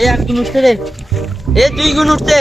এ এক গুণ রে এ দুই গুণ উঠতে।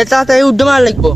এ তাড়াতাড়ি উড্ডে মার লাগবো।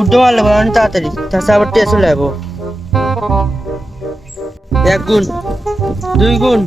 উড্ডে মার লাগবো অনেক তাড়াতাড়ি। তাছাড়া আবার টেস্ট চলে যাব। এক গুণ দুই গুণ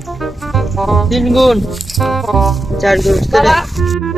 তিন গুণ চার গুণ উঠতে রে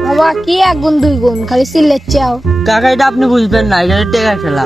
বাবা কি এক গুণ দুই গুণ? খালি সিলেট চাও। কাকা এটা আপনি বুঝবেন না এটা খেলা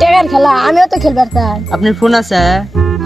টেকার খেলা আমিও তো খেলবার তাই আপনার ফোন আছে?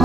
হ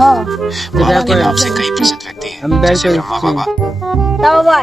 তো বের मामा के করেন। नाम से कई प्रसिद्ध व्यक्ति हैं আমি বের जैसे করে ब्रह्मा बाबा তা বাবা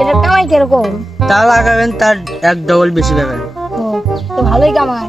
এটা কামাই কিরকম তা লাগাবেন তার এক ডবল বেশি পাবেন ও তো ভালোই কামাই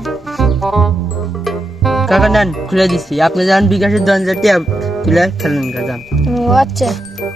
কাকা নেন খুলে দিচ্ছি আপনি যান বিকাশের দশ হাজার টাকা তুলে খেলেন গা যান ও আচ্ছা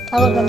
খাবার কেন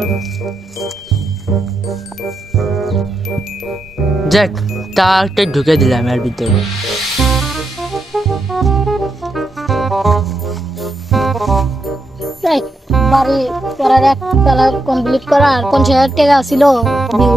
যাক তারটা ঢুকে দিলাম এর ভিতরে বাড়ি করার এক তালা কমপ্লিট করার পঞ্চাশ হাজার টাকা ছিল।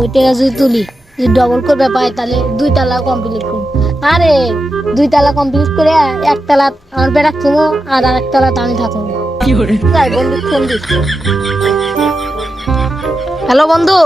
ওই টাকা যদি তুলি যদি ডবল করবে পাই তাহলে দুই তালা কমপ্লিট করব আরে দুই তালা কমপ্লিট করে এক তালা আমার বেড়া থাকব আর আর এক তালা আমি থাকব বন্ধু ফোন হ্যালো বন্ধু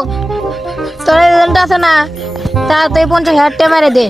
তোর এজেন্ট আছে না? তাড়াতাড়ি পঞ্চাশ হাজার টাকা মেরে দে।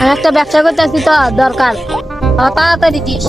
আমি একটা ব্যবসা করতে আসছি তো দরকার। তাড়াতাড়ি দিস।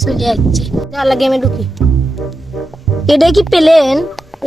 চলে যাচ্ছে যা গেমে ঢুকি। এটাই কি পেলেন?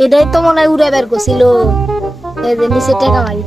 এটাই তো মনে হয় উড়ে বের করছিল। নিচে টাকা মারি।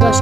দশ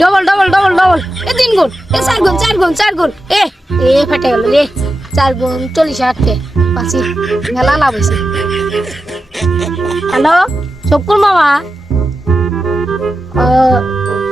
ডবল ডবল ডবল ডবল। এ তিন গুণ এ চার গুণ চার গুণ চার গুণ। এ এ ফেটে গেল রে চার গুণ চল্লিশ হাজার টাকা পাঁচি মেলা লাভ হয়েছে হ্যালো শকুর মামা।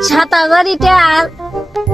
সাত হাজার ইটা আর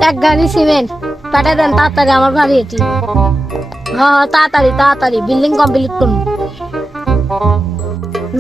এক গাড়ি সিমেন্ট পাঠিয়ে দেন তাড়াতাড়ি আমার বাড়ি এটি। হ্যাঁ হ্যাঁ, তাড়াতাড়ি তাড়াতাড়ি বিল্ডিং কমপ্লিট করুন।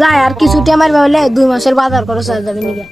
যাই আর কিছু টেমার ভাবলে দুই মাসের বাজার খরচ হয়ে যাবে নিগে।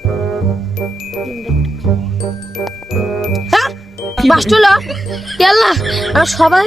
বাস্টুলো আল্লাহ আমার সবাই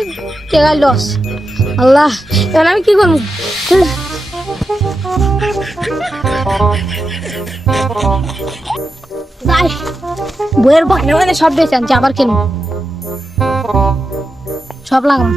টেকাই লস? আল্লাহ এবার আমি কি করব? যাই বইয়ের বাগানে মানে সব বেঁচে আনছি আবার কেন সব লাগাম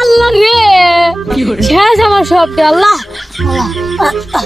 আল্লাহ রে! শেষ আমার সব আল্লাহ আল্লাহ।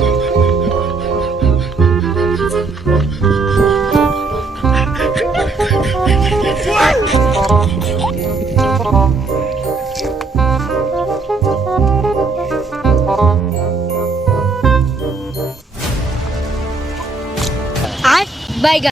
আয় বাইগা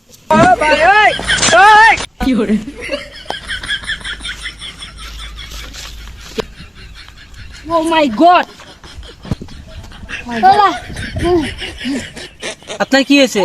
ও মাই গড আপনার কি হয়েছে?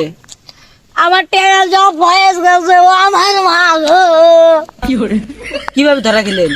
আমার টেরা জব ভয়েস গেছে ও আমার মা গো কীভাবে ধরা খেলেন?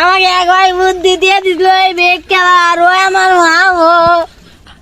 আমাকে একবার বুদ্ধি দিয়ে দিল এই বেগ খেলার ও আমার মা গো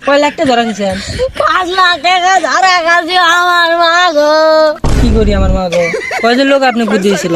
কয় লাখ টাকা ধরা খেয়েছেন পাঁচ লাখ টাকা ধরা কাছে আমার মা গো। কি করি আমার মা গো? কয়জন লোক আপনি বুদ্ধি দিয়েছিল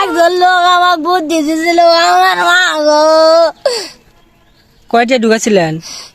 একজন লোক আমার বুদ্ধি দিয়েছিল আমার মা গো। কয়টা ঢুকাছিলেন?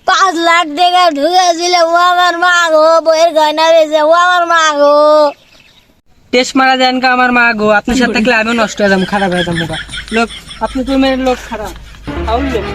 পাঁচ লাখ টাকা ঢুকেছিল ও আমার মা গো বইয়ের গয়না বেছে ও আমার মা গো। টেস্ট মারা দেন কা আমার মা গো। আপনার সাথে থাকলে আমিও নষ্ট হয়ে যাব খারাপ হয়ে যাব লোক আপনি তো মেয়ের লোক খারাপ। ফাউল লোক।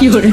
কি করে?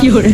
কি করে?